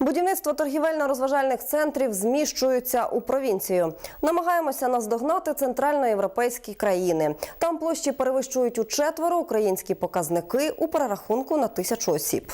Будівництво торгівельно-розважальних центрів зміщується у провінцію. Намагаємося наздогнати центральноєвропейські країни. Там площі перевищують у четверо українські показники у перерахунку на тисячу осіб.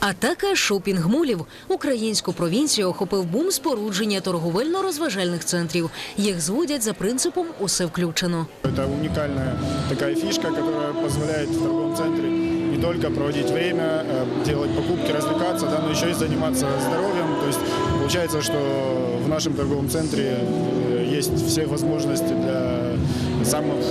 Атака шопінг-молів. Українську провінцію охопив бум спорудження торговельно-розважальних центрів. Їх зводять за принципом усе включено. Это уникальная такая фишка, которая позволяет в торговом центре не только проводить время, э, делать покупки, развлекаться, да, но еще и заниматься здоровьем. То есть получается, что в нашем торговом центре э, есть все возможности для самых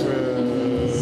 э,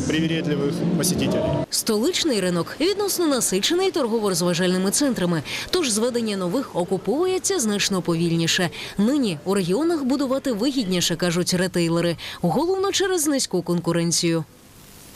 привередливых посетителей. Столичний ринок відносно насичений торгово-розважальними центрами, тож зведення нових окуповується значно повільніше. Нині у регіонах будувати вигідніше, кажуть ретейлери, головно через низьку конкуренцію.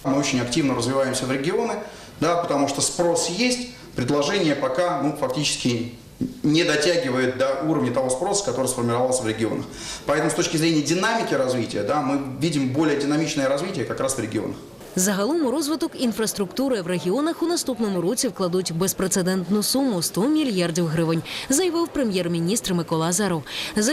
Мы очень активно развиваемся в регионы, да, потому что спрос есть, предложение пока ну, фактически не дотягивает до уровня того спроса, который сформировался в регионах. Поэтому с точки зрения динамики развития, да, мы видим более динамичное развитие как раз в регионах. Загалом у розвиток інфраструктури в регіонах у наступному році вкладуть безпрецедентну суму 100 мільярдів гривень, заявив прем'єр-міністр Микола Азаров. За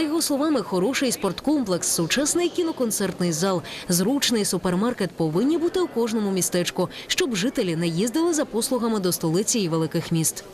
його словами, хороший спорткомплекс, сучасний кіноконцертний зал, зручний супермаркет повинні бути у кожному містечку, щоб жителі не їздили за послугами до столиці і великих міст.